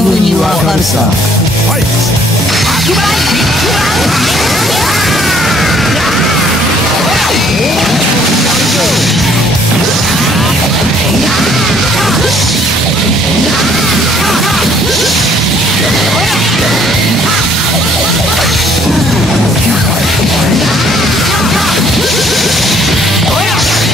ぐにわかるさ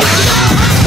Yeah.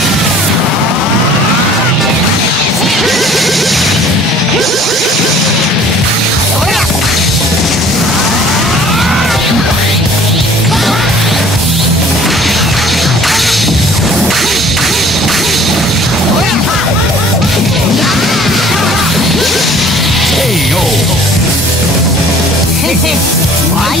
I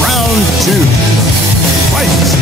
Round two. Fight!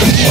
Let's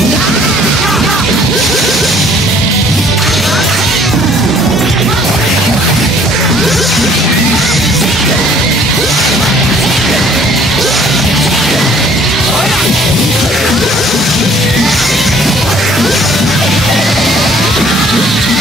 go.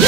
ほ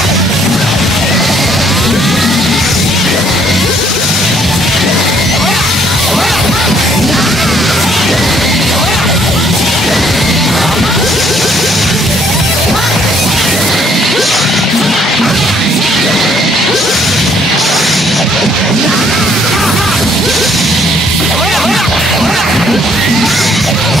Ah!